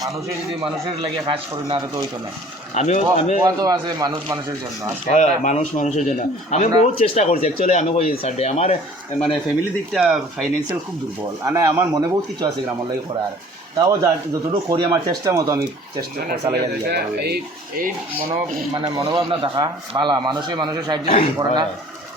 মানুষের যদি মানুষের লাগে কাজ করি না তো ওই তো না। আমিও আমি তো আছে মানুষ মানুষের জন্য। হয়, মানুষ মানুষের জন্য। আমি বহুত চেষ্টা করছি অ্যাকচুয়ালি আমি কই স্যার আমার মানে ফ্যামিলি দিকটা ফাইন্যান্সিয়াল খুব দুর্বল। আর আমার মনে বহুত কিছু আছে গ্রামের লাগে করার। তাও যা- যতটুকু করি আমার চেষ্টা মতো আমি চেষ্টা এটা করি। এই এই মনো মানে মনোভাবনা থাকা ভালা মানুষে মানুষের সাহায্য করে না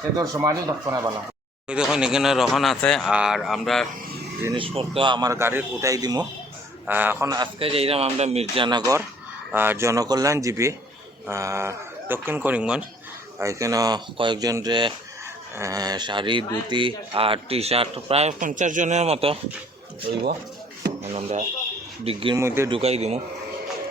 সে তোর সমাজও থাকতো না ভালো দেখুন এখানে রহন আছে আর আমরা জিনিসপত্র আমার গাড়ির উঠাই দিমু। এখন আজকে যাইলাম আমরা মির্জানগর জনকল্যাণজীবী দক্ষিণ করিমগঞ্জ। এখানে কয়েকজন যে শাড়ি, ধুতি আর টি শার্ট প্রায় পঞ্চাশ জনের মতো এখন আমরা ডিগ্রির মধ্যে ঢুকাই দিমু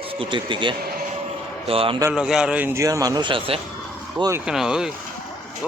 স্কুটির থেকে। তো আমরা লগে আরও এনজিওর মানুষ আছে। ওইখানে ওই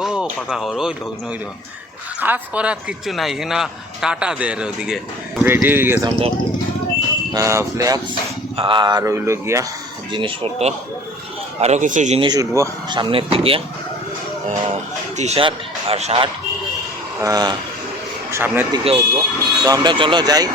ও কথা হল, ওই ধরুন ওই ধরুন কাজ করার কিচ্ছু নাই না টাটা দেয় ওদিকে। রেডি হয়ে গেছে আমরা। ফ্ল্যাক্স আর ওইলো গিয়া জিনিসপত্র। আরও কিছু জিনিস উঠবো সামনের থেকে টি শার্ট আর শার্ট সামনের দিকে উঠবো। তো আমরা চলো যাই।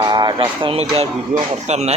আর রাস্তার মধ্যে আর ভিডিও করতাম না।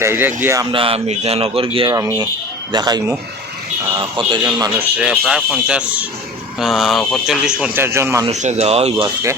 ডাইরেক্ট গিয়ে আমরা মির্জানগর গিয়ে আমি দেখাইমু। কতজন মানুষে প্রায় পঞ্চাশ পঁয়তাল্লিশ পঞ্চাশ জন মানুষে দেওয়া হইব আজকে।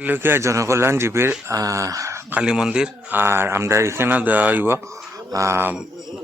লোকিয়া জনকল্যাণজীবীর আহ, কালী মন্দির আর আমরা এখানে দেওয়া হইব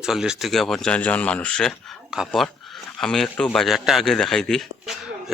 চল্লিশ থেকে পঞ্চাশ জন মানুষে কাপড়। আমি একটু বাজারটা আগে দেখাই দিই।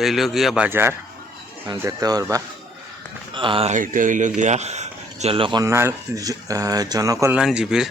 এই গিয়া বাজার দেখতে পারবা। এটা হইল গিয়া জলকন্যা আহ, জনকল্যাণজীবীর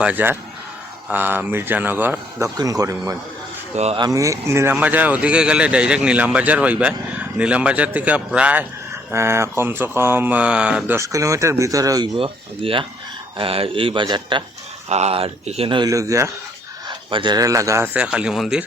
বাজার মির্জানগর দক্ষিণ করিমগঞ্জ। তো আমি নীলামবাজার ওদিকে গেলে ডাইরেক্ট নীলামবাজার হইবা। নীলামবাজার থেকে প্রায় কমসে কম দশ কিলোমিটার ভিতরে হইব গিয়া এই বাজারটা। আর এখানে হইল গিয়া বাজারে লাগা আছে কালী মন্দির।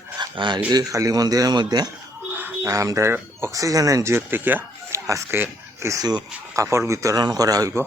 আর এই কালী মন্দিরের মধ্যে আমরা অক্সিজেন এনজিওর থেকে আজকে কিছু কাপড় বিতরণ করা হইব।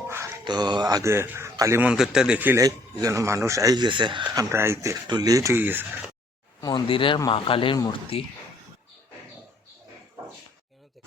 তো আগে কালী মন্দিরটা দেখিলেই এখানে মানুষ আই গেছে, আমরা আইতে একটু লেট হয়ে গেছে। মন্দিরের মা কালীর মূর্তি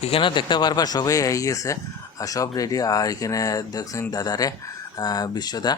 এখানে দেখতে পারবা সবাই এই গেছে, আর সব রেডি আর এখানে দেখছেন দাদারে বিশ্বদা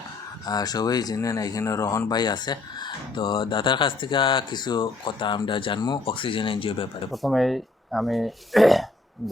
সবাই জানেন এখানে রোহন ভাই আছে। তো দাদার কাছ থেকে কিছু কথা আমরা জানব অক্সিজেন এনজিও ব্যাপারে। প্রথমেই আমি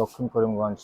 দক্ষিণ করিমগঞ্জ,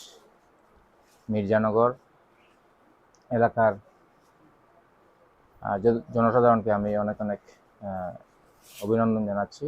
মির্জানগর এলাকার জনসাধারণকে আমি অনেক অনেক অভিনন্দন জানাচ্ছি।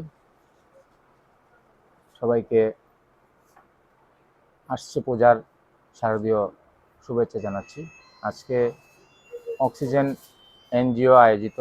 সবাইকে আসছে পূজার শারদীয় শুভেচ্ছা জানাচ্ছি। আজকে অক্সিজেন এনজিও আয়োজিত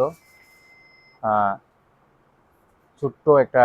ছোট্ট একটা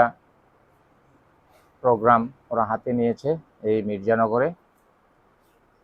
প্রোগ্রাম ওরা হাতে নিয়েছে এই মির্জানগরে।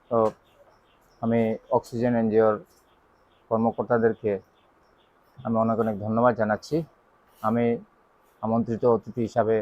তো আমি অক্সিজেন এনজিওর কর্মকর্তাদেরকে আমি অনেক অনেক ধন্যবাদ জানাচ্ছি। আমি আমন্ত্রিত অতিথি হিসাবে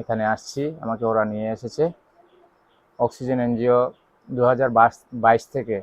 এখানে আসছি, আমাকে ওরা নিয়ে এসেছে। অক্সিজেন এনজিও দু হাজার বাইশ থেকে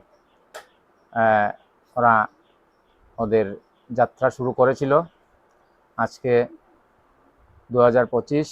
ওরা ওদের যাত্রা শুরু করেছিল। আজকে দু হাজার পঁচিশ,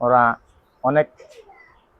ওরা অনেক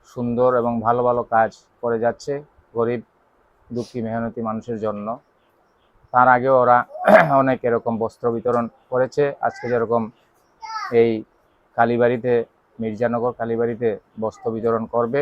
সুন্দর এবং ভালো ভালো কাজ করে যাচ্ছে গরিব, দুঃখী, মেহনতি মানুষের জন্য। তার আগেও ওরা অনেক এরকম বস্ত্র বিতরণ করেছে। আজকে যেরকম এই কালীবাড়িতে মির্জানগর কালীবাড়িতে বস্ত্র বিতরণ করবে।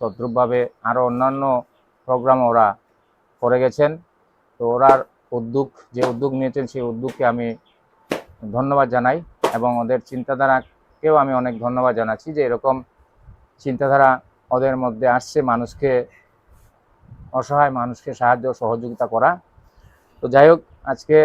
তদ্রূপভাবে আরও অন্যান্য প্রোগ্রাম ওরা করে গেছেন। তো ওরার উদ্যোগ, যে উদ্যোগ নিয়েছেন সেই উদ্যোগকে আমি ধন্যবাদ জানাই এবং ওদের চিন্তাধারাকেও আমি অনেক ধন্যবাদ জানাচ্ছি যে এরকম চিন্তাধারা ওদের মধ্যে আসছে, মানুষকে অসহায়, মানুষকে সাহায্য সহযোগিতা করা। তো যাই হোক, আজকে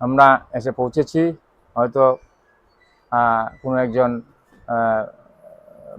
আমরা এসে পৌঁছেছি। হয়তো কোনো একজন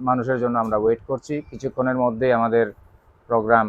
মানুষের জন্য আমরা ওয়েট করছি। কিছুক্ষণের মধ্যেই আমাদের প্রোগ্রাম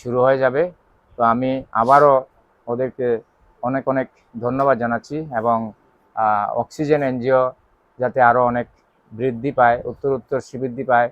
শুরু হয়ে যাবে। তো আমি আবারও ওদেরকে অনেক অনেক ধন্যবাদ জানাচ্ছি এবং অক্সিজেন এনজিও যাতে আরও অনেক বৃদ্ধি পায় উত্তর উত্তর শ্রীবৃদ্ধি পায়,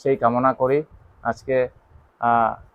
সেই কামনা করি। আজকে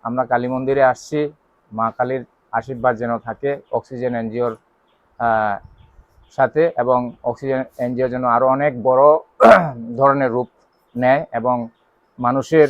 আমরা কালী মন্দিরে আসছি। মা কালীর আশীর্বাদ যেন থাকে অক্সিজেন এনজিওর সাথে এবং অক্সিজেন এনজিও যেন আরও অনেক বড় ধরনের রূপ নেয় এবং মানুষের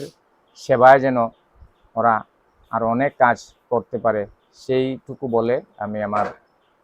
সেবায় যেন ওরা আরও অনেক কাজ করতে পারে, সেইটুকু বলে আমি আমার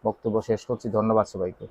বক্তব্য শেষ করছি। ধন্যবাদ সবাইকে।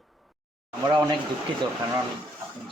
আমরা অনেক দুঃখিত, কারণ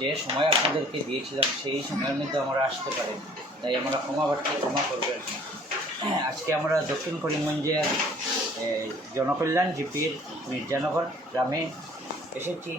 যে সময় আপনাদেরকে দিয়েছিলাম, সেই সময়ের মধ্যে আমরা আসতে পারি তাই আমরা ক্ষমা ক্ষমা করবেন। আজকে আমরা দক্ষিণ করিমগঞ্জের জনকল্যাণ জিপির মির্জানগর গ্রামে এসেছি।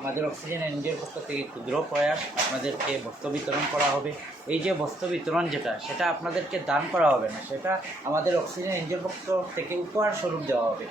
আমাদের অক্সিজেন এনজিওর পক্ষ থেকে ক্ষুদ্র প্রয়াস আপনাদেরকে বস্ত্র বিতরণ করা হবে। এই যে বস্ত্র বিতরণ যেটা, সেটা আপনাদেরকে দান করা হবে না, সেটা আমাদের অক্সিজেন এনজিওর পক্ষ থেকে উপহার স্বরূপ দেওয়া হবে।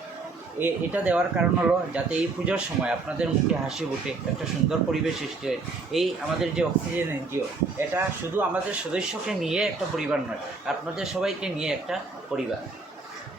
এটা দেওয়ার কারণ হলো যাতে এই পুজোর সময় আপনাদের মুখে হাসি ফুটে, একটা সুন্দর পরিবেশ সৃষ্টি হয়। এই আমাদের যে অক্সিজেন এনজিও, এটা শুধু আমাদের সদস্যকে নিয়ে একটা পরিবার নয়, আপনাদের সবাইকে নিয়ে একটা পরিবার।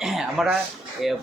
আমরা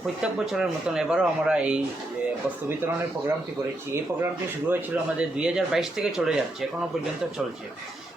প্রত্যেক বছরের মতন এবারও আমরা এই এ, বস্ত্র বিতরণের প্রোগ্রামটি করেছি। এই প্রোগ্রামটি শুরু হয়েছিল আমাদের দুই হাজার বাইশ থেকে চলে যাচ্ছে এখনও পর্যন্ত চলছে।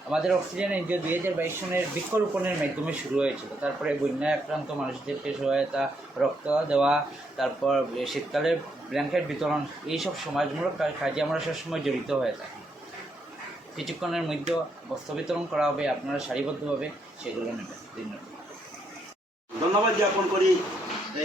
আমাদের অক্সিজেন এনজিও দুই হাজার বাইশ সনের বৃক্ষরোপণের মাধ্যমে শুরু হয়েছিল। তারপরে বন্যায় আক্রান্ত মানুষদেরকে সহায়তা রক্ত দেওয়া তারপর শীতকালে ব্ল্যাঙ্কেট বিতরণ এইসব সমাজমূলক কাজে আমরা সবসময় জড়িত হয়ে থাকি। কিছুক্ষণের মধ্যে বস্ত্র বিতরণ করা হবে আপনারা সারিবদ্ধভাবে সেগুলো নেবেন। ধন্যবাদ। ধন্যবাদ জ্ঞাপন করি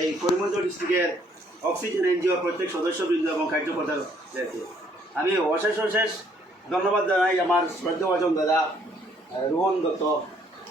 এই করিমগঞ্জ ডিস্ট্রিক্টের অক্সিজেন এনজিওর প্রত্যেক সদস্যবৃন্দ এবং কার্যকর্তাদেরকে আমি অশেষ অশেষ ধন্যবাদ জানাই আমার শ্রদ্ধাভাজন দাদা রোহন দত্ত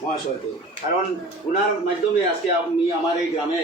মহাশয়কে। কারণ ওনার মাধ্যমে আজকে আমি আমার এই গ্রামে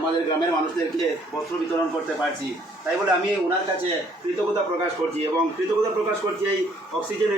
আমাদের গ্রামের মানুষদেরকে বস্ত্র বিতরণ করতে পারছি। তাই বলে আমি ওনার কাছে কৃতজ্ঞতা প্রকাশ করছি এবং কৃতজ্ঞতা প্রকাশ করছি এই অক্সিজেন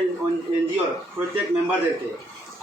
এনজিওর প্রত্যেক মেম্বারদেরকে।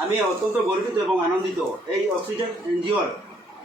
আমি অত্যন্ত গর্বিত এবং আনন্দিত। এই অক্সিজেন এনজিওর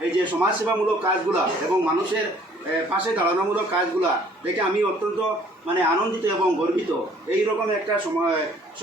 এই যে সমাজসেবামূলক কাজগুলা এবং মানুষের পাশে দাঁড়ানোমূলক কাজগুলা দেখে আমি অত্যন্ত মানে আনন্দিত এবং গর্বিত। এই রকম একটা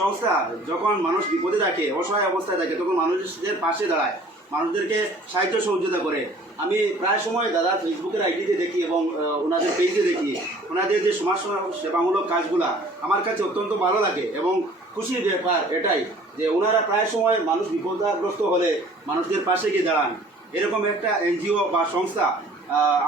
সংস্থা যখন মানুষ বিপদে থাকে অসহায় অবস্থায় থাকে তখন মানুষদের পাশে দাঁড়ায়, মানুষদেরকে সাহায্য সহযোগিতা করে। আমি প্রায় সময় দাদা ফেসবুকের আইডিতে দেখি এবং ওনাদের পেজে দেখি। ওনাদের যে সমাজ সেবামূলক কাজগুলা আমার কাছে অত্যন্ত ভালো লাগে এবং খুশির ব্যাপার এটাই। যে ওনারা প্রায় সময় মানুষ বিপদগ্রস্ত হলে মানুষদের পাশে গিয়ে দাঁড়ান। এরকম একটা এনজিও বা সংস্থা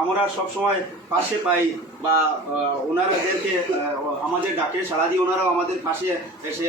আমরা সব সময় পাশে পাই বা আহ, ওনাদেরকে আমাদের ডাকে সাড়া দিয়ে ওনারাও আমাদের পাশে এসে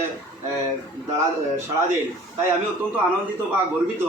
দাঁড়া সাড়া দেন। তাই আমি অত্যন্ত আনন্দিত বা গর্বিত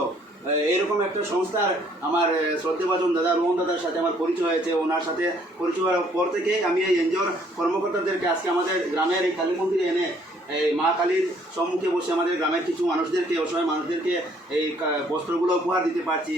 এরকম একটা সংস্থার আমার শ্রদ্ধেভাজন দাদা রোহন দাদার সাথে আমার পরিচয় হয়েছে। ওনার সাথে পরিচয় হওয়ার পর থেকে আমি এই এনজিওর কর্মকর্তাদেরকে আজকে আমাদের গ্রামের এই কালী মন্দিরে এনে এই মা কালীর সম্মুখে বসে আমাদের গ্রামের কিছু মানুষদেরকে, অসহায় মানুষদেরকে এই বস্ত্রগুলো উপহার দিতে পারছি।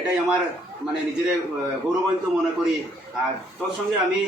এটাই আমার মানে নিজের গৌরবান্বিত মনে করি। আর তৎসঙ্গে আমি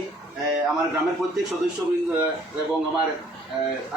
আমার গ্রামের প্রত্যেক সদস্যবৃন্দ এবং আমার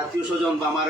আত্মীয় স্বজন বা আমার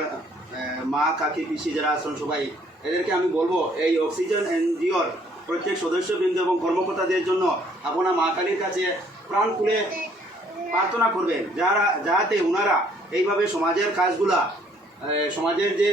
মা, কাকি, পিসি যারা আছেন সবাই, এদেরকে আমি বলব, এই অক্সিজেন এনজিওর প্রত্যেক সদস্যবৃন্দ এবং কর্মকর্তাদের জন্য আপনার মা কালীর কাছে প্রাণ খুলে প্রার্থনা করবেন। যারা, যাতে ওনারা এইভাবে সমাজের কাজগুলা সমাজের যে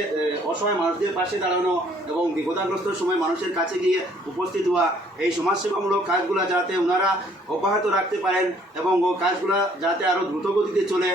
অসহায় মানুষদের পাশে দাঁড়ানো এবং বিপদাগ্রস্ত সময় মানুষের কাছে গিয়ে উপস্থিত হওয়া, এই সমাজসেবামূলক কাজগুলা যাতে ওনারা অব্যাহত রাখতে পারেন এবং ও কাজগুলা যাতে আরও দ্রুত গতিতে চলে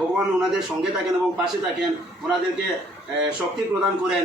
ভগবান ওনাদের সঙ্গে থাকেন এবং পাশে থাকেন ওনাদেরকে শক্তি প্রদান করেন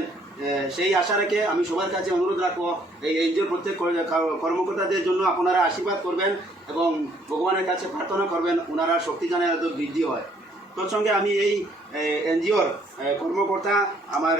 সেই আশা রেখে আমি সবার কাছে অনুরোধ রাখব, এই এনজিওর প্রত্যেক কর- কর- কর্মকর্তাদের জন্য আপনারা আশীর্বাদ করবেন এবং ভগবানের কাছে প্রার্থনা করবেন ওনারা শক্তি জানে এত বৃদ্ধি হয়। তৎসঙ্গে আমি এই এনজিওর কর্মকর্তা আমার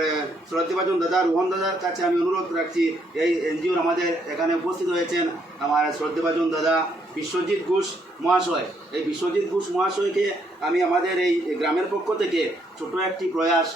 শ্রদ্ধাভাজন দাদা, রোহন দাদার কাছে আমি অনুরোধ রাখছি, এই এনজিওর আমাদের এখানে উপস্থিত হয়েছেন আমার শ্রদ্ধাভাজন দাদা বিশ্বজিৎ ঘোষ মহাশয়। এই বিশ্বজিৎ ঘোষ মহাশয়কে আমি আমাদের এই গ্রামের পক্ষ থেকে ছোট একটি প্রয়াস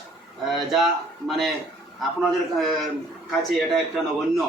যা মানে আপনাদের কাছে এটা একটা নগণ্য।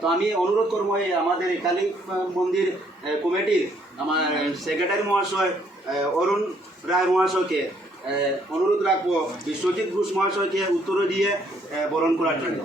তো আমি অনুরোধ করব এই আমাদের কালী মন্দির কমিটির, আমার সেক্রেটারি মহাশয় অরুণ রায় মহাশয়কে অনুরোধ রাখব, বিশ্বজিৎ ঘোষ মহাশয়কে উত্তর দিয়ে বরণ করার জন্য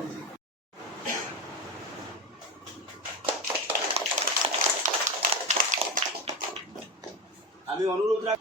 আমি অনুরোধ রাখ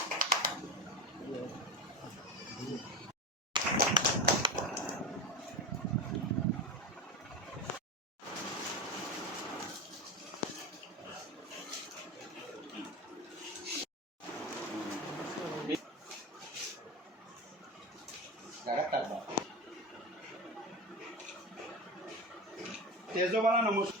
তেজবালা নমস্কার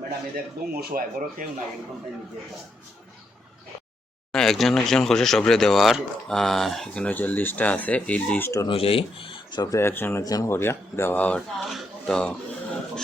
ম্যাডাম এটা একদম অসহায় বড় কেউ নাই একদম তাই নিজে একজন একজন করে সবরে দেওয়ার। এখানে যে লিস্টটা আছে এই লিস্ট অনুযায়ী সবরে একজন একজন করিয়া দেওয়া তো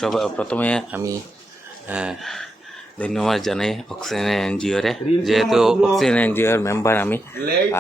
সব প্রথমে আমি ধন্যবাদ জানাই অক্সিজেন এনজিওরে যেহেতু অক্সিজেন এনজিওর মেম্বার আমি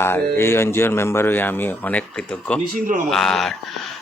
আর এই এনজিওর মেম্বার হয়ে আমি অনেক কৃতজ্ঞ। আর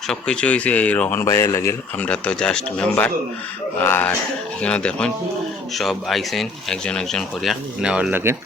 সব কিছু হয়েছে এই রোহন ভাইয়ের লাগিল আমরা তো জাস্ট মেম্বার আর এখানে দেখুন সব আইসেন একজন একজন করিয়া নেওয়ার লাগিল।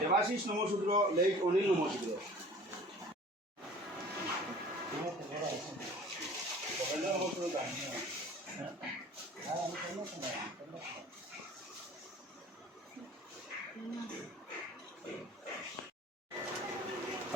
দেবাশিস নমশূদ্র লেখ অনিল নমশূদ্র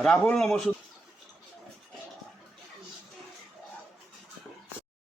রাহুল নমশূদ্র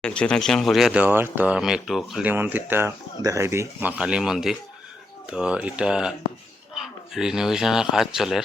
একজন একজন করিয়া দেওয়ার, তো আমি একটু কালী মন্দিরটা দেখাই দিই, মা কালী মন্দির। তো এটা রিনোভেশনের কাজ চলে।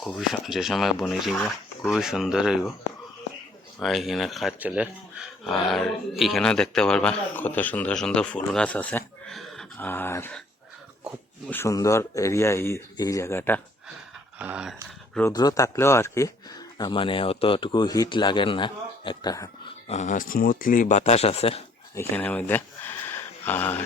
খুবই যে সময় বনে যাব খুবই সুন্দর হইব। এখানে কাজ চলে। আর এখানেও দেখতে পারবা কত সুন্দর সুন্দর ফুল গাছ আছে। আর খুব সুন্দর এরিয়া এই এই জায়গাটা। আর রৌদ্র থাকলেও আর কি মানে অতটুকু হিট লাগে না। একটা স্মুথলি বাতাস আছে এখানের মধ্যে। আর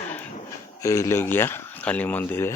এই লগিয়া, কালী মন্দিরে,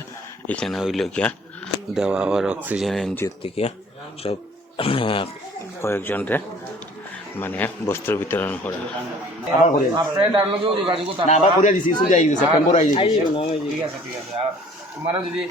এখানে ওই লগিয়া, দেওয়া আবার অক্সিজেন এনজিওর থেকে সব, কয়েকজনরে মানে বস্ত্র বিতরণ করা। আবার করে আপনার তার লগেও যোগাযোগ না আবার করে দিছি সুজি আই সেপ্টেম্বর আই ঠিক আছে ঠিক আছে আর তোমারও যদি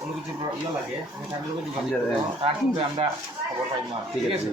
কোনো কিছু ইয়ে লাগে তার লগে যোগাযোগ করো। তার কিন্তু আমরা খবর পাই না। ঠিক আছে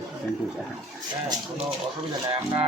হ্যাঁ। কোনো অসুবিধা নাই। আমরা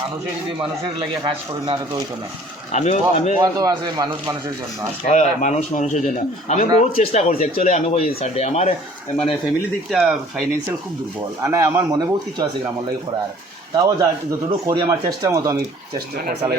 মানুষের যদি মানুষের লাগে কাজ করি না তো হইতো না। আমিও আমি তো আছে মানুষ মানুষের জন্য? হয়, মানুষ মানুষের জন্য। আমি বহুত চেষ্টা করছি অ্যাকচুয়ালি আমি কই সাডে আমার মানে ফ্যামিলি দিকটা ফাইন্যান্সিয়াল খুব দুর্বল। আর আমার মনে বহুত কিছু আছে গ্রামের লাগে করার। তাও যা- যতটুকু করি আমার চেষ্টা মতো আমি চেষ্টা চালাই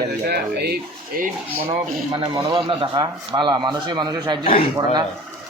এই এই মনো মানে মনোভাবনা থাকা বালা মানুষে মানুষের সাহায্য করে না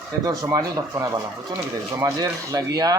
সে তোর সমাজেও থাকতো না বালা বুঝছ না সমাজের লাগিয়া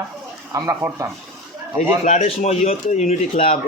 আমরা করতাম। এই যে ফ্লাডের সময় ইয়ত ইউনিটি ক্লাব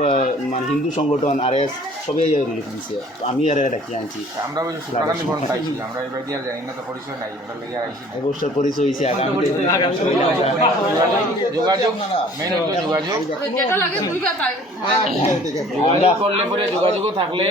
মানে হিন্দু সংগঠন আর এস সবই রিলিফ তো আমি আর ডাকি আনছি। আমরা ওই সুপ্রাকান্তি ফোন পাইছি আমরা এবার দিয়ে জানি না তো পরিচয় নাই ওটার লেগে আইছি এবছর পরিচয় হয়েছে আগামীতে। যোগাযোগ মেন হচ্ছে যোগাযোগ। যেটা লাগে বুঝবে তাই। যোগাযোগ করলে পরে যোগাযোগও থাকলে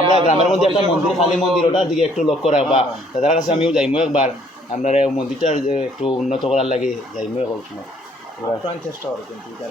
আমরা গ্রামের মধ্যে একটা মন্দির খালি মন্দির ওটার দিকে একটু লক্ষ্য রাখবা। তাদের কাছে আমিও যাইমু একবার। আপনার মন্দিরটা একটু উন্নত করার লাগে যাইমু এখন সময়।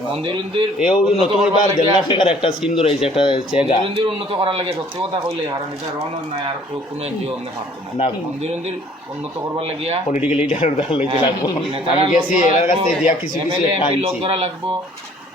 মন্দির মন্দির এও নতুন করবার দেড় টাকার একটা স্কিম ধরেছে একটা চেগা মন্দির মন্দির উন্নত করার লাগে সত্যি কথা কইলে আর এটা রন নাই আর কোনো এনজিও আমরা ভাবতো না। না। মন্দির মন্দির উন্নত করবার লাগিয়া পলিটিক্যাল লিডার লইতে লাগবো। আমি গেছি এর কাছে দিয়া কিছু কিছু MLA, একটা MP লোক আনছি লাগবো।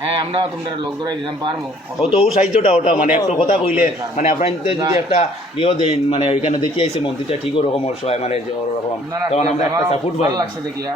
হ্যাঁ আমরা তোমরা লোক ধরাই দিতাম পারব ও তো ও সাহায্যটা ওটা মানে একটু কথা কইলে মানে আপনার যদি একটা ইয়েও দেন মানে ওইখানে দেখি আইছে মন্দিরটা ঠিক ওরকম অসহায় মানে ওরকম। তখন আমরা একটা সাপোর্ট ভালো লাগছে দেখিয়া।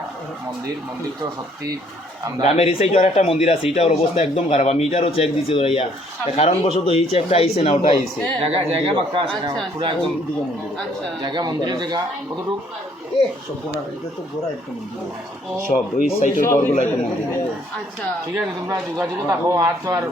মন্দির মন্দির তো সত্যি গ্রামের এই সাইডে আর একটা মন্দির আছে এটার অবস্থা একদম খারাপ আমি এটারও চেক দিছি ধরাইয়া কারণ বশত এই চেকটা আইছে না ওটা আইছে। জায়গা জায়গা পাক্কা আছে না, আচ্ছা, পুরো একদম দুটো আচ্ছা। জায়গা মন্দিরের জায়গা কতটুকু? সব ওই সাইডের ঘরগুলো একটা মন্দির। আচ্ছা। ঠিক আছে তোমরা যোগাযোগ থাকো আর তো আর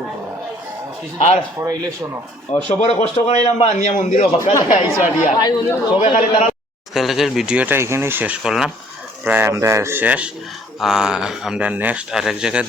আর পরে ইলেকশনও ও, সবরে কষ্ট করাইলাম বা নিয়া মন্দিরও পাক্কা জায়গা আইছে আডিয়া সবে খালি তারা আজকালকের ভিডিওটা এখানেই শেষ করলাম। প্রায় আমরা শেষ। আমরা নেক্সট আরেক জায়গায়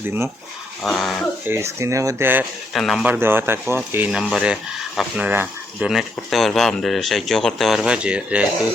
আহ, এই স্ক্রিনের মধ্যে একটা নাম্বার দেওয়া থাকব। এই নাম্বারে আপনারা ডোনেট করতে পারবা আপনারা সাহায্য করতে পারবা। যেহেতু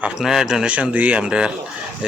আপনারা ডোনেশন দিয়ে আমরা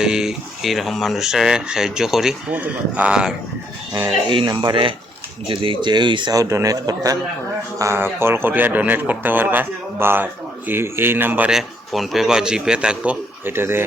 এই এইরকম মানুষের সাহায্য করি। আর এই নাম্বারে যদি যে ইচ্ছাও ডোনেট করতে কল করিয়া ডোনেট করতে পারবা বা এই নাম্বারে ফোনপে বা জিপে থাকব। এটাতে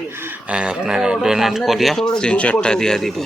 আপনারা ডোনেট করিয়া স্ক্রিনশটটা দিয়ে দিব।